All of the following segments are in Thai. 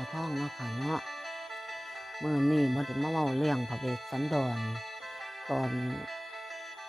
อท่องเนาะค่ะเนาะเมื่อนี้มาถึงมาเว้าเรื่องพระเวสสันดร ตอน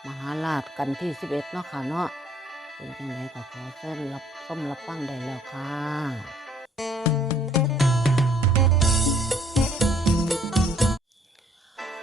มหาราชกันที่สิบเอ็ดเนาะค่ะเนาะเป็นจังไดก็ขอเชิญรับส้มรับฟังได้แล้วค่ะ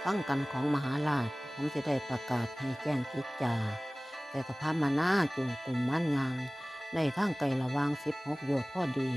ฟังกันของมหาราชผมจะได้ประกาศให้แจ้งกิจจา แต่สภาพมาหน้าจูงกลุ่มมั่นยาง ในทางไกลระวางสิบหกโยชน์พอดี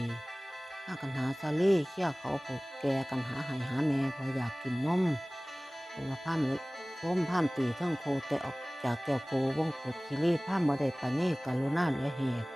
ถ้ากันหาซาลี่เขี่ยเขาผูกแกกันหาไห้หาแม่พออยากกินนมเป็นว่าพามเลยพ้มพามตีเท่งโคแต่ออกจากแก้วโกวงกุดคิรีพามบ่ได้ปานนี่กรุณาเหลือเหตุ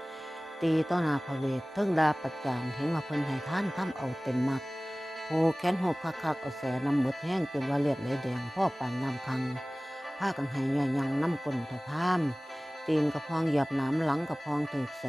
ตีต้อนาพเวทเทิงดาประจานเห็นว่าเพิ่นให้ท่านทำเอาเต็มมักโหแขนหบคักๆเอาแสน้ำหมดแห้งจนว่าเลือดไหลแดงพ่อปานน้ำคังผ้ากันห้ย่อยยังน้ำกลนตะพามตีนกระพองหยียบน้ำหลังกระพองถือแส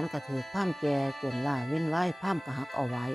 นกระถือผ้ามแจจนล่าวินไว้ผ้ามกระหักเอาไว้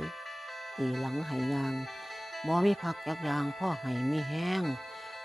ตีหลังให้ยางบ่มีพักยักยางพ่อให้มีแห้ง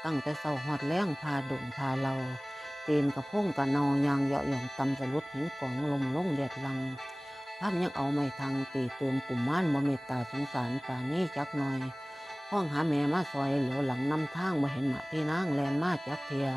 ตั้งแต่เศร้าหอดแล้งพาดุงพาเราตีนกระพงกระนายางเหยาะหย่องตำสลุดหินกองลมลงเดียดลังภาพยังเอาไม่ทางตีเติมกลุ่มม่านบ่เมตตาสงสารป่านี้จักหน่อยห้องหาแม่มาซอยเหลียวหลังนำทางบ่เห็นหมาที่นางแลนมาจักเทีย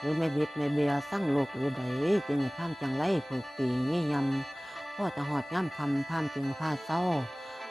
หรือไม่บิดไม่เบียสั่งโลกหรือใดจึงให้พามจังไรผูกตีงี้ยำพ่อจะหอดย่ำคำพามจึงผ้าเศร้า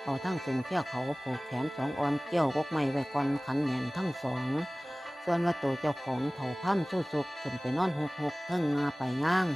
เอาทั้งเส้นเขี้ยวเขาผูกแขนสองอ่อนเกี่ยวกกไม้ไว้ก่อนขันแหนทั้งสอง ส่วนว่าตัวเจ้าของเถาพามสู้สุกขึ้นไปนอนหกหกเทิงงาไปย่าง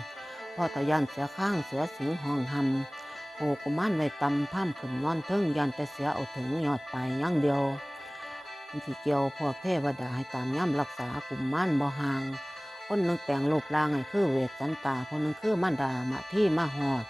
พ่อตะยันเสือข้างเสือสิงห้องหำโหกุมารไว้ตำพร่ำขึ้นนอนเทิงยันแต่เสียเอาถึงยอดไปอยังเดียวมันสิเกี่ยวพวกเทวดาให้ตามย่ำรักษากุมารบ่ห่าง คนนึงแปลงรูปร่างให้คือเวทสันตาคนนึงคือมันดามาที่มาหอด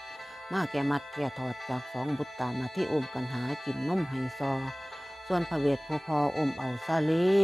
มาแก่มัดแก่ถอดจากสองบุตรตามาที่อมกันหากินนมให้ซอ ส่วนพระเวทผู้พออมเอาซาลี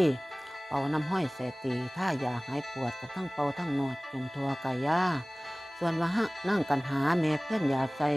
เป่าน้ำห้อยแสตีถ้าอยากหายปวดกับทั้งเป่าทั้งนวดจนทัวกายาส่วนว่าหะนั่งกันหาแม่เพื่อนยาใส่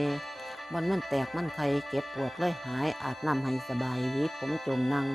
บนมันแตกมันไข่เก็บปวดเลยหายอาบน้ำให้สบายหวิผมจมนัง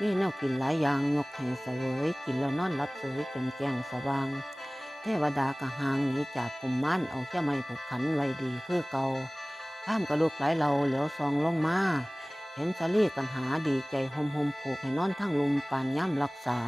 มีแนวกินหลายอย่างยกให้เสวยกินแล้วนอนรับสวยจนแจ้งสว่าง เทวดากะหางหนีจากกลุ่มม่านเอาแค่ไม้ผูกขันไว้ดีคือเก่าข้ามกระลูกหลายเราเหลียวซองลงมา เห็นสาลีกันหาดีใจหมหมผูกให้นอนทั้งลุมปานย่ำรักษา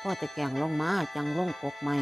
พ่อจะแกงลงมาจังลงกกไม้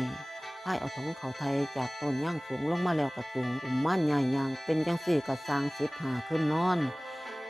ให้เอาถุงเขาไทยจากต้นย่างสูงลงมาแล้วกระจุงอุ่มม่านใหญ่ยางเป็นจังสี่กระสางสิบหาขึ้นนอน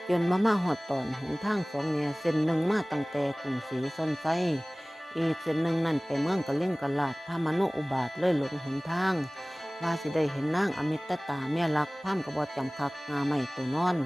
จนมามาหอดตอนหนทางสองเนี่ยเส้นหนึ่งมาตั้งแต่กรุงศรีส้นไส้อีกเส้นหนึ่งนั่นไปเมืองกะเล่งกะลาดพามโนอุบาทเลยหลงหนทาง ว่าสิได้เห็นนางอมิตตาแม่ลักพามกระบอกจำคักงาไม่ตัวนอน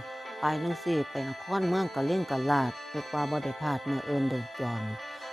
ไปนังสี่ไปนครเมืองกะเล่งกะลาดเพื่อว่าบ่ได้พลาดเมื่อเอินเดินจอน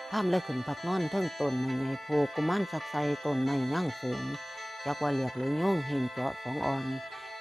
พามเลยขึ้นพักนอนเทิงต้นไม้ใหญ่โพกุมารสักไซต้นไม้ย่างสูงจักว่าเหลียกหรือโยงเห็นเจาะสองอ่อน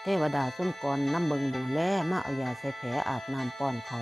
ทวดาส้มกรน้ำเบิงดูแลมาเอายาใส่แผลอาบน้ำป้อนเขา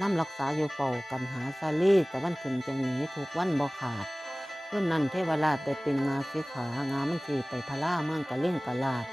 น้ำรักษาอยู่เป่ากันหาซาลี่แต่วันขึ้นจังหนีถูกวันบ่ขาดเพื่อนนั้นเทวราชได้เป็นงาสีขางามันสีไปพลาเมืองกะเล่งกะลาด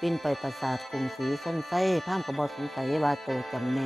ปินไปปราสาทกรุงศรีส้นไส้พามกระบอสงสัยว่าโตจำแน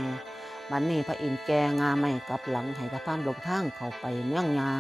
บันนี้พระอินทร์แกงาไม่กลับหลังให้พระพามลงทางเข้าไปเมืองยา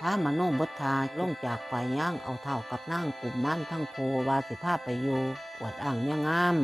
พระมโนบุทาล่งจากฝ่ายย่างเอาเท่ากับนั่งกลุ่มม่านทั้งโพวาสิภาไปอยู่อวดอ่างเมียงาม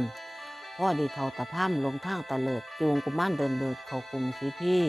พ่อดีเท่าตะพามลงทางตะเลิดจูงกุมารเดินเดินเขากรุงสีพี่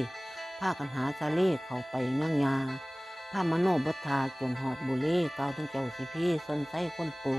พากันหาซาลี่เขาไปเมืองยาพระมโนบุทาจนหอดบุรีเกาทั้งเจ้าสีพี่สนไส้คนปู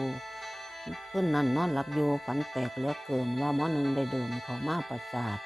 เพื่อนนั้นนอนหลับอยู่ฝันแปลกเหลือเกินว่าหมอหนึ่งได้เดินเขามาปราสาท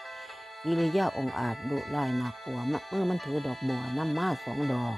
กิริยาองอาจดุลายน่ากลัวมะเมื่อมันถือดอกบัวน้ำมาสองดอก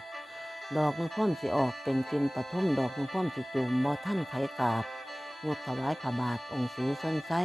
ดอกนึงพ่อมสิออกเป็นกินปทุมดอกนึงพ่อมสิจุ่มบ่ท่านไขกาบยกถวายผาบาทองค์สีส้นไส้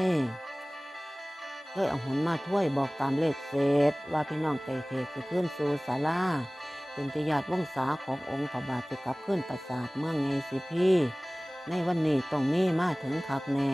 เลยเอาหุนมาถ้วยบอกตามเลขเศษ ว่าพี่น้องไก่เทสิขึ้นสู่ศาลาเป็นติยาติวงศาขององค์ผาบาทจะกลับขึ้นปราสาทเมืองไงสิพี่ ในวันนี้ต้องมีมาถึงคักแน่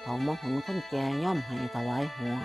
เผามหุนคนแก่ย่อมให้ถวายหัว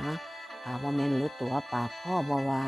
หาว่าเมนหรือตัวปากข้อบวา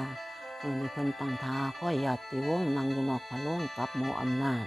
มื่อมีเพิ่นตั้งทาค่อยหยาดติวงนั่งอยู่นอกพะโล่งกับโมอำนาจ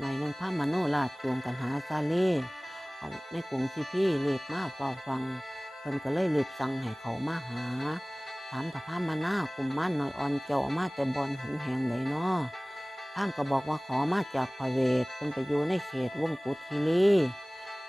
ในหนึ่งพระมโนราชจูงกันหาซาเล่เอาในกรุงสิพี่เรีบมาเฝ้าฟังเพิ่นก็เลยรีบสั่งให้เขามาหา ถามกับพระมาหน้ากลุ่มมันหน่อยอ่อนเจ้ามาแต่บอลหุนแหงไหนเนาะพามก็บอกว่าขอมาจากพระเวทเพิ่นไปอยู่ในเขตวงกุฎคีรี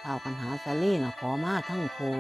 เท่ากันหาซาลี่นะขอมาทั้งครู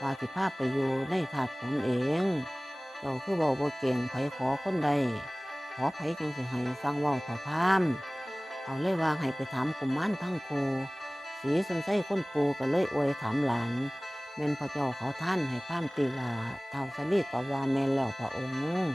ว่าสิพาพไปอยู่ในถาดผมเอง เจ้าคือเว้าบ่เก่งไผขอคนใด ขอไผจังสิให้สร้างเว้าต่อพาม เอาเลยว่าให้ไปถามกุมารทั้งครูสีสันไส้คนปูก็เลยอวยถามหลานแม่นพระเจ้าเขาท่านให้พามตีลาเท่าสลีตอบว่าแม่นแล้วพระองค์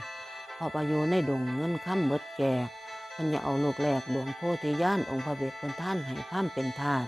พอไปอยู่ในดงเงินค่ำเบิดแจกพิ่นยาเอาลูกแรกดวงโพธิญาณองค์พระเวทเป็นท่านให้พามเป็นทาส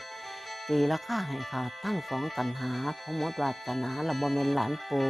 ตีราคาให้ขาดทั้งสองกันหาพระมดวาสนาและบ่แม่นหลานปู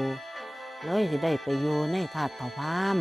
เลยสิได้ไปอยู่ในถาดเถาพาม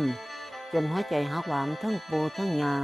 จนหัวใจหักหวามทั้งปูทั้งยา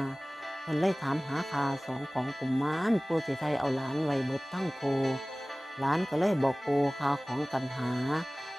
เพิ่นเลยถามหาคาสองของกุมมารปูสิไทยเอาหลานไว้เบิดทั้งปูหลานก็เลยบอกปูคาของกันหา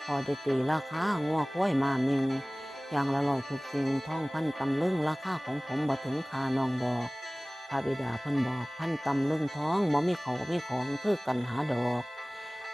พอได้ตีราคางวกล้วยมามิงอย่างละลอยทุกสิ่งท่องพันตำลึงราคาของผมบ่ถึงคานองบอกพระบิดาเพิ่นบอกพันตำลึงท้องบ่มีเขามีของคือกันหาดอก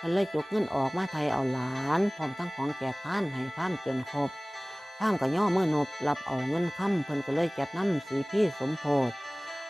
มันเลยจกเงินออกมาไทยเอาหลานพร้อมทั้งของแจกพานให้พามจนครบพามก็ย่อเมื่อนบรับเอาเงินค้ำเพิ่นก็เลยจัดน้ำสีพี่สมโพธ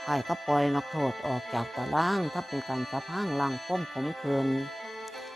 ไอ้ก็ปล่อยนักโทษออกจากตาราง ถ้าเป็นการสะพางล่างป้มผมคืน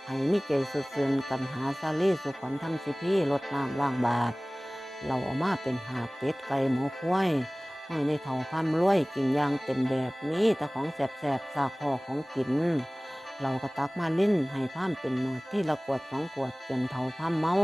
ให้มิใจสุดเสือนกันหาซาลี่สุขวัญทำสิพี่ลดน้ำล้างบาท เราเอามาเป็นหาเป็ดไก่หมูควายห้อยในเถาพามรวยกินอยางเต็มแบบนี้แต่ของแสบๆสาคอของกิน เราก็ตักมาลิ้นให้พามเป็นหนวดที่ละกวดสองกวดจนเท่าพามเมา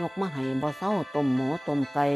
ยกมาให้บ่เศร้าต้มหมูต้มไก่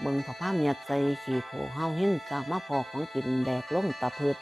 เบิ่งพระพามยัดใส่ขี่โผเฮาหินจากมาพอของกินแดกลงตะพืด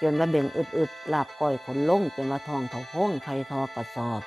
จนว่าเบ่งอึดๆลาบก้อยขนล่งจนว่าทองเถาโพงไข่ทอกระสอบ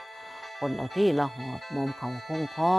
คนเอาที่ละหอบมมเขาคงพ่อ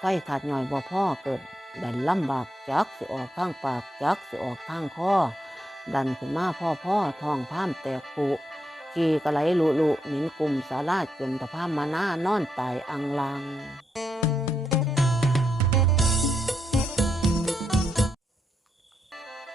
ไฟขาดหน่อยบ่พ่อเกิดดันลำบากจักสิออกทางปากจักสิออกทางคอดันขึ้นมาพ่อพ่อทองพามแตกปุ กีกระไหลลุลุหมินกลุ่มสาราจนตะพามาหน้านอนตายอังลัง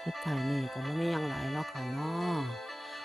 สุดท้ายนี่ก็ไม่มียังไหลแล้วค่ะเนาะ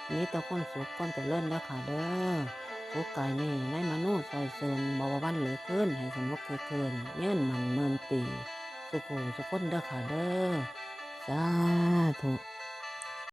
มีแต่คนสุขคนจะเล่นแล้วค่ะเด้อสุขกายนี่ในมนุษย์ซอยเซินบววันเหลือขึ้นให้สนุกคือคืนยื่นมันเมินปีสุขุสุขคนเด้อค่ะเด้อสาธุ